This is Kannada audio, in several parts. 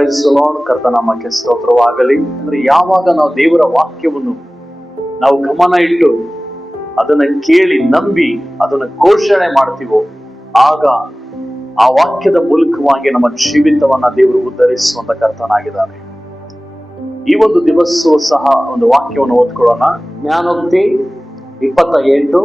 ಪ್ರೈಸಲಾಡ್ ಕರ್ತನಾಮಕ್ಕೆ ಸ್ತೋತ್ರವಾಗಲಿ. ಅಂದ್ರೆ ಯಾವಾಗ ನಾವು ದೇವರ ವಾಕ್ಯವನ್ನು ನಾವು ಗಮನ ಇಟ್ಟು ಅದನ್ನ ಕೇಳಿ ನಂಬಿ ಅದನ್ನ ಘೋಷಣೆ ಮಾಡ್ತೀವೋ, ಆಗ ಆ ವಾಕ್ಯದ ಮೂಲಕವಾಗಿ ನಮ್ಮ ಜೀವಿತವನ್ನ ದೇವರು ಉದ್ಧರಿಸುವಂತ ಕರ್ತನಾಗಿದ್ದಾನೆ. ಈ ಒಂದು ದಿವಸವೂ ಸಹ ಒಂದು ವಾಕ್ಯವನ್ನು ಓದ್ಕೊಳ್ಳೋಣ. ಜ್ಞಾನೋಕ್ತಿ ಇಪ್ಪತ್ತ ಎಂಟು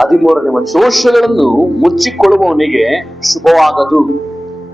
ಹದಿಮೂರನೇ ದೋಷಗಳನ್ನು ಮುಚ್ಚಿಕೊಳ್ಳುವವನಿಗೆ ಶುಭವಾಗದು.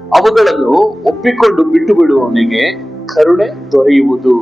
ಅವುಗಳನ್ನು ಒಪ್ಪಿಕೊಂಡು ಬಿಟ್ಟು ಬಿಡುವವನಿಗೆ ಕರುಣೆ ದೊರೆಯುವುದು.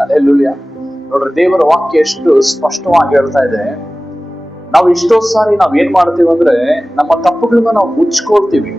ಅಲ್ಲೆಲ್ಲುಯ್ಯ ನೋಡ್ರಿ, ದೇವರ ವಾಕ್ಯ ಎಷ್ಟು ಸ್ಪಷ್ಟವಾಗಿ ಹೇಳ್ತಾ ಇದೆ. ನಾವು ಎಷ್ಟೋ ಸಾರಿ ನಾವ್ ಏನ್ ಮಾಡ್ತೀವಿ ಅಂದ್ರೆ, ನಮ್ಮ ತಪ್ಪುಗಳನ್ನ ನಾವು ಮುಚ್ಕೊಳ್ತೀವಿ.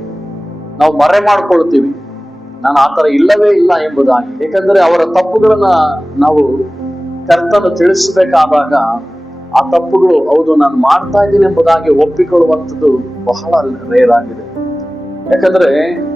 ನಾವು ಮರೆ ಮಾಡ್ಕೊಳ್ತೀವಿ. ನಾನು ಆತರ ಇಲ್ಲವೇ ಇಲ್ಲ ಎಂಬುದಾಗಿ. ಯಾಕಂದ್ರೆ ಅವರ ತಪ್ಪುಗಳನ್ನ ನಾವು ಕರ್ತನ ತಿಳಿಸಬೇಕಾದಾಗ ಆ ತಪ್ಪುಗಳು, ಹೌದು, ನಾನು ಮಾಡ್ತಾ ಇದ್ದೀನಿ ಎಂಬುದಾಗಿ ಒಪ್ಪಿಕೊಳ್ಳುವಂಥದ್ದು ಬಹಳ ರೇರ್ ಆಗಿದೆ. ಯಾಕಂದ್ರೆ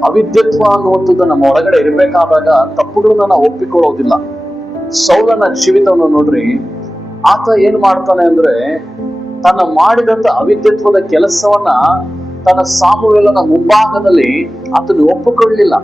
ಅವಿದ್ಯತ್ವ ಅನ್ನುವಂಥದ್ದು ನಮ್ಮ ಒಳಗಡೆ ಇರಬೇಕಾದಾಗ ತಪ್ಪುಗಳನ್ನ ನಾವು ಒಪ್ಪಿಕೊಳ್ಳೋದಿಲ್ಲ. ಸೌಲನ ಜೀವಿತವನ್ನು ನೋಡ್ರಿ, ಆತ ಏನ್ ಮಾಡ್ತಾನೆ ಅಂದ್ರೆ ತನ್ನ ಮಾಡಿದಂತ ಅವಿದ್ಯತ್ವದ ಕೆಲಸವನ್ನ ತನ್ನ ಸಾಮುವೇಲನ ಮುಂಭಾಗದಲ್ಲಿ ಆತನು ಒಪ್ಪಿಕೊಳ್ಳಲಿಲ್ಲ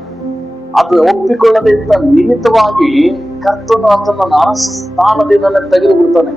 ಅದು ಒಪ್ಪಿಕೊಳ್ಳದಿಂದ ನಿಮಿತ್ತವಾಗಿ ಕರ್ತನು ಆತನ ಅರಸ ಸ್ಥಾನದಿಂದ ತೆಗೆದು ಬಿಡ್ತಾನೆ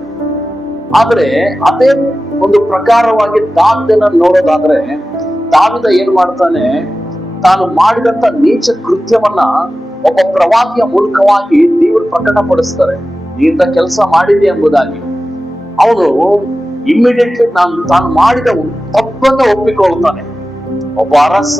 ಆದ್ರೆ ಅದೇ ಒಂದು ಪ್ರಕಾರವಾಗಿ ದಾವಿದನ ನೋಡೋದಾದ್ರೆ ದಾವಿದ ಏನ್ ಮಾಡ್ತಾನೆ? ತಾನು ಮಾಡಿದಂತ ನೀಚ ಕೃತ್ಯವನ್ನ ಒಬ್ಬ ಪ್ರವಾದಿಯ ಮೂಲಕವಾಗಿ ದೇವರು ಪ್ರಕಟಪಡಿಸ್ತಾರೆ. ಇಂಥ ಕೆಲಸ ಮಾಡಿದೆ ಎಂಬುದಾಗಿ. ಅವನು ಇಮ್ಮಿಡಿಯೇಟ್ಲಿ ನಾನು ತಾನು ಮಾಡಿದ ತಪ್ಪನ್ನ ಒಪ್ಪಿಕೊಳ್ತಾನೆ ಒಬ್ಬ ಅರಸ,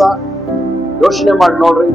ಯೋಚನೆ ಮಾಡಿ ನೋಡ್ರಿ.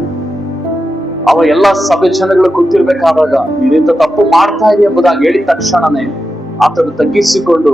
ಅವ ಎಲ್ಲಾ ಸಭೆ ಜನಗಳು ಕೂತಿರ್ಬೇಕಾದಾಗ ನೀನಿಂತ ತಪ್ಪು ಮಾಡ್ತಾ ಇದೆ ಎಂಬುದಾಗಿ ಹೇಳಿದ ತಕ್ಷಣನೇ ಆತನು ತಗ್ಗಿಸಿಕೊಂಡು,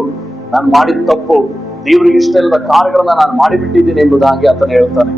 ನಾನು ಮಾಡಿದ ತಪ್ಪು ದೇವರಿಗೆ ಇಷ್ಟ ಇಲ್ಲದ ಕಾರ್ಯಗಳನ್ನ ನಾನು ಮಾಡಿಬಿಟ್ಟಿದ್ದೀನಿ ಎಂಬುದಾಗಿ ಆತನ ಹೇಳ್ತಾನೆ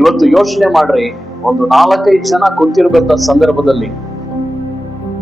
ಇವತ್ತು ಯೋಚನೆ ಮಾಡ್ರಿ, ಒಂದು ನಾಲ್ಕೈದು ಜನ ಕುಂತಿರುವಂತ ಸಂದರ್ಭದಲ್ಲಿ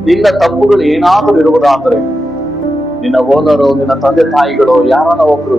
ನಿನ್ನ ತಪ್ಪುಗಳು ಏನಾದರೂ ಇರುವುದಾದರೆ, ನಿನ್ನ ಓನರು, ನಿನ್ನ ತಂದೆ ತಾಯಿಗಳು, ಯಾರನ್ನ ಒಬ್ರು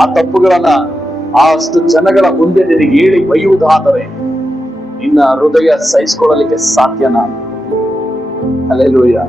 ಆ ತಪ್ಪುಗಳನ್ನ ಆ ಅಷ್ಟು ಜನಗಳ ಮುಂದೆ ನಿನಗೆ ಹೇಳಿ ಬೈಯುವುದಾದರೆ ನಿನ್ನ ಹೃದಯ ಸಹಿಸ್ಕೊಳ್ಳಲಿಕ್ಕೆ ಸಾಧ್ಯನಾ? ಅಲ್ಲೆಲೂಯ್ಯ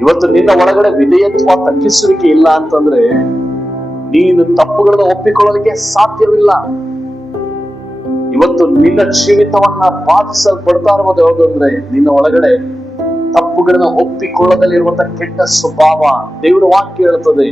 ಇವತ್ತು ನಿನ್ನ ಒಳಗಡೆ ವಿಧೇಯತ್ವ ತಗ್ಗಿಸುವಿಕೆ ಇಲ್ಲ ಅಂತಂದ್ರೆ ನೀನು ತಪ್ಪುಗಳನ್ನ ಒಪ್ಪಿಕೊಳ್ಳೋದಕ್ಕೆ ಸಾಧ್ಯವಿಲ್ಲ. ಇವತ್ತು ನಿನ್ನ ಜೀವಿತವನ್ನ ಬಾಧಿಸಲ್ಪಡ್ತಾ ಇರುವುದು ಯಾವುದು ಅಂದ್ರೆ ನಿನ್ನ ಒಳಗಡೆ ತಪ್ಪುಗಳನ್ನ ಒಪ್ಪಿಕೊಳ್ಳದಲ್ಲಿರುವಂತ ಕೆಟ್ಟ ಸ್ವಭಾವ ದೇವರ ವಾಕ್ಯ ಹೇಳ್ತದೆ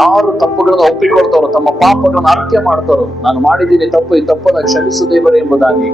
ಯಾರು ತಪ್ಪುಗಳನ್ನ ಒಪ್ಪಿಕೊಳ್ತಾರೋ, ತಮ್ಮ ಪಾಪಗಳನ್ನ ಅರ್ಥ ಮಾಡ್ತಾರೋ, ನಾನು ಮಾಡಿದ್ದೀನಿ ತಪ್ಪು, ಈ ತಪ್ಪನ್ನ ಕ್ಷಮಿಸು ದೇವರೇ ಎಂಬುದಾಗಿ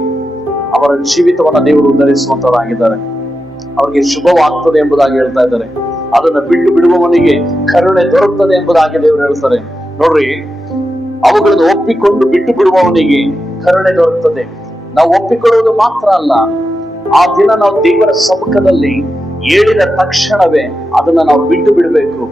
ಅವರ ಜೀವಿತವನ್ನ ದೇವರು ಉದ್ಧರಿಸುವಂತವರಾಗಿದ್ದಾರೆ ಅವರಿಗೆ ಶುಭವಾಗ್ತದೆ ಎಂಬುದಾಗಿ ಹೇಳ್ತಾ ಇದ್ದಾರೆ. ಅದನ್ನ ಬಿಟ್ಟು ಬಿಡುವವನಿಗೆ ಕರುಣೆ ದೊರಕ್ತದೆ ಎಂಬುದಾಗಿ ದೇವರು ಹೇಳ್ತಾರೆ. ನೋಡ್ರಿ, ಅವುಗಳನ್ನು ಒಪ್ಪಿಕೊಂಡು ಬಿಟ್ಟು ಬಿಡುವವನಿಗೆ ಕರುಣೆ ದೊರಕ್ತದೆ ನಾವು ಒಪ್ಪಿಕೊಳ್ಳುವುದು ಮಾತ್ರ ಅಲ್ಲ, ಆ ದಿನ ನಾವು ದೇವರ ಸಮ್ಮುಖದಲ್ಲಿ ಹೇಳಿದ ತಕ್ಷಣವೇ ಅದನ್ನ ನಾವು ಬಿಟ್ಟು ಬಿಡಬೇಕು.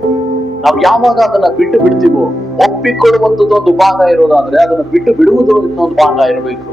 ನಾವು ಯಾವಾಗ ಅದನ್ನ ಬಿಟ್ಟು ಬಿಡ್ತೀವೋ, ಒಪ್ಪಿಕೊಳ್ಳುವಂಥದ್ದು ಒಂದು ಭಾಗ ಇರೋದಾದ್ರೆ ಅದನ್ನ ಬಿಟ್ಟು ಬಿಡುವುದು ಇನ್ನೊಂದು ಭಾಗ ಇರಬೇಕು.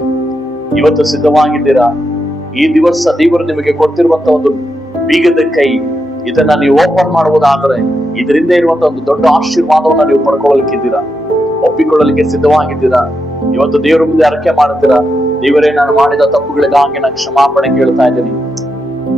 ಇವತ್ತು ಸಿದ್ಧವಾಗಿದ್ದೀರಾ? ಈ ದಿವಸ ದೇವರು ನಿಮಗೆ ಕೊಡ್ತಿರುವಂತ ಒಂದು ಬೀಗದ ಕೈ, ಇದನ್ನ ನೀವು ಓಪನ್ ಮಾಡುವುದಾದ್ರೆ ಇದರಿಂದ ಇರುವಂತ ಒಂದು ದೊಡ್ಡ ಆಶೀರ್ವಾದವನ್ನ ನೀವು ಪಡ್ಕೊಳ್ಳಲಿಕ್ಕಿದ್ದೀರಾ? ಒಪ್ಪಿಕೊಳ್ಳಲಿಕ್ಕೆ ಸಿದ್ಧವಾಗಿದ್ದೀರಾ? ಇವತ್ತು ದೇವರ ಮುಂದೆ ಅರಕೆ ಮಾಡ್ತೀರಾ? ದೇವರೇ, ನಾನು ಮಾಡಿದ ತಪ್ಪುಗಳಿಗಾಗಿ ನಾನು ಕ್ಷಮಾಪಣೆ ಕೇಳ್ತಾ ಇದ್ದೀನಿ.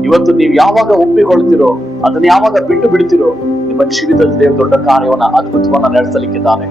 ಇವತ್ತು ನೀವು ಯಾವಾಗ ಒಪ್ಪಿಕೊಳ್ತಿರೋ, ಅದನ್ನ ಯಾವಾಗ ಬಿಟ್ಟು ಬಿಡ್ತಿರೋ, ನಿಮ್ಮ ಜೀವಿತದಲ್ಲಿ ದೇವ್ರ ದೊಡ್ಡ ಕಾರ್ಯವನ್ನ ಅದ್ಭುತವನ್ನ ನಡೆಸಲಿಕ್ಕಿದ್ದಾನೆ.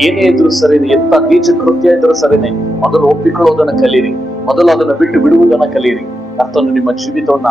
ಏನೇ ಇದ್ರು ಸರಿನೆ ಎಂತ ನೀಚ ಕೃತ್ಯ ಇದ್ರು ಸರಿನೆ ಮೊದಲು ಒಪ್ಪಿಕೊಳ್ಳೋದನ್ನ ಕಲೀರಿ. ಮೊದಲು ಅದನ್ನ ಬಿಟ್ಟು ಬಿಡುವುದನ್ನ ಕಲಿಯಿರಿ ಕರ್ತನು ನಿಮ್ಮ ಜೀವಿತವನ್ನ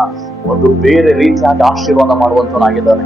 ಒಂದು ಬೇರೆ ರೀತಿಯಾಗಿ ಆಶೀರ್ವಾದ ಮಾಡುವಂತನಾಗಿದ್ದಾನೆ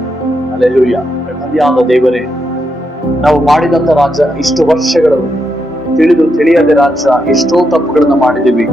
ಅಲ್ಲೆಲ್ಲೂಯ್ಯ ನದಿಯಾದ ದೇವರೇ, ನಾವು ಮಾಡಿದಂತ ರಾಜ ಇಷ್ಟು ವರ್ಷಗಳು ತಿಳಿದು ತಿಳಿಯದೆ ರಾಜ ಎಷ್ಟೋ ತಪ್ಪುಗಳನ್ನ ಮಾಡಿದೀವಿ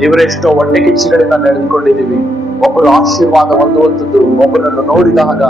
ದೇವರ, ಎಷ್ಟೋ ಹೊಟ್ಟೆ ಕಿಚ್ಚುಗಳಿಂದ ನಡೆದುಕೊಂಡಿದ್ದೀವಿ. ಒಬ್ಬರು ಆಶೀರ್ವಾದ ಹೊಂದುವಂಥದ್ದು ಒಬ್ಬರನ್ನು ನೋಡಿದಾಗ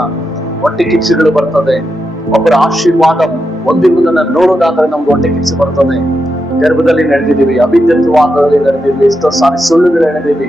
ಹೊಟ್ಟೆ ಕಿಚ್ಚುಗಳು ಬರ್ತದೆ. ಒಬ್ಬರ ಆಶೀರ್ವಾದ ಹೊಂದಿರುವುದನ್ನ ನೋಡೋದಾದ್ರೆ ನಮ್ಗೆ ಹೊಟ್ಟೆ ಕಿಚ್ಚು ಬರ್ತದೆ. ಗರ್ಭದಲ್ಲಿ ನಡೆದಿದ್ದೀವಿ ಅಭಿದ್ಯತ್ವಾದದಲ್ಲಿ ನಡೆದಿದ್ವಿ ಎಷ್ಟೋ ಸಾರಿ ಸುಳ್ಳುಗಳು ನಡೆದಿವಿ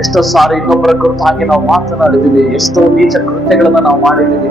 ಎಷ್ಟೋ ಸಾರಿ ಇನ್ನೊಬ್ಬರ ಕುರಿತಾಗಿ ನಾವು ಮಾತನಾಡಿದೀವಿ ಎಷ್ಟೋ ನೀಚ ಕೃತ್ಯಗಳನ್ನ ನಾವು ಮಾಡಿದೀವಿ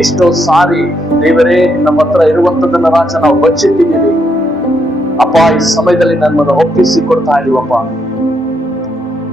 ಎಷ್ಟೋ ಸಾರಿ ದೇವರೇ ನಮ್ಮ ಹತ್ರ ಇರುವಂತದನ್ನ ರಾಜ ನಾವು ಬಚ್ಚಿಟ್ಟಿದ್ದೀವಿ. ಅಪ್ಪ, ಈ ಸಮಯದಲ್ಲಿ ನಮ್ಮನ್ನು ಒಪ್ಪಿಸಿ ಕೊಡ್ತಾ ಇದೀವಪ್ಪ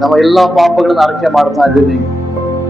ನಮ್ಮ ಎಲ್ಲಾ ಪಾಪಗಳನ್ನ ಅರಕೆ ಮಾಡ್ತಾ ಇದ್ದೀನಿ.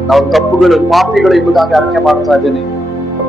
ನಾವು ತಪ್ಪುಗಳು, ಪಾಪಿಗಳು ಎಂಬುದಾಗಿ ಅರಕೆ ಮಾಡ್ತಾ ಇದ್ದೀನಿ.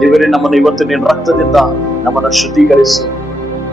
ದೇವರೇ, ನಮ್ಮನ್ನು ಇವತ್ತು ನಿನ್ನ ರಕ್ತದಿಂದ ನಮ್ಮನ್ನು ಶುದ್ಧೀಕರಿಸು.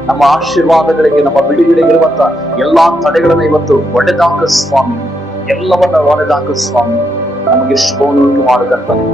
ನಮ್ಮ ಆಶೀರ್ವಾದಗಳಿಗೆ, ನಮ್ಮ ಬಿಡುಗಡೆಗೆ ಇರುವಂತಹ ಎಲ್ಲಾ ತಡೆಗಳನ್ನ ಇವತ್ತು ಒಡೆದಾಕ ಸ್ವಾಮಿ. ಎಲ್ಲವನ್ನ ಒಡೆದಾಕ ಸ್ವಾಮಿ. ನಮಗೆ ಶುಭವನ್ನು ಉಂಟು ಮಾಡುತ್ತಾನೆ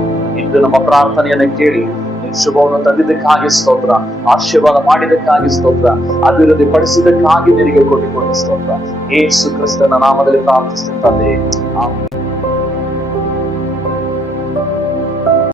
ಇಂದು ನಮ್ಮ ಪ್ರಾರ್ಥನೆಯನ್ನ ಕೇಳಿ ನಿನ್ ಶುಭವನ್ನು ತಂದಿದ್ದಕ್ಕಾಗಿ ಸ್ತೋತ್ರ, ಆಶೀರ್ವಾದ ಮಾಡಿದಕ್ಕಾಗಿ ಸ್ತೋತ್ರ ಅಭಿವೃದ್ಧಿ ಪಡಿಸಿದ್ದಕ್ಕಾಗಿ ನಿನಗೆ ಕೊಟ್ಟಿಕೊಂಡು ಸ್ತೋತ್ರ. ಏಸು ಕ್ರಿಸ್ತನ ನಾಮದಲ್ಲಿ ಪ್ರಾರ್ಥಿಸುತ್ತಂದೆ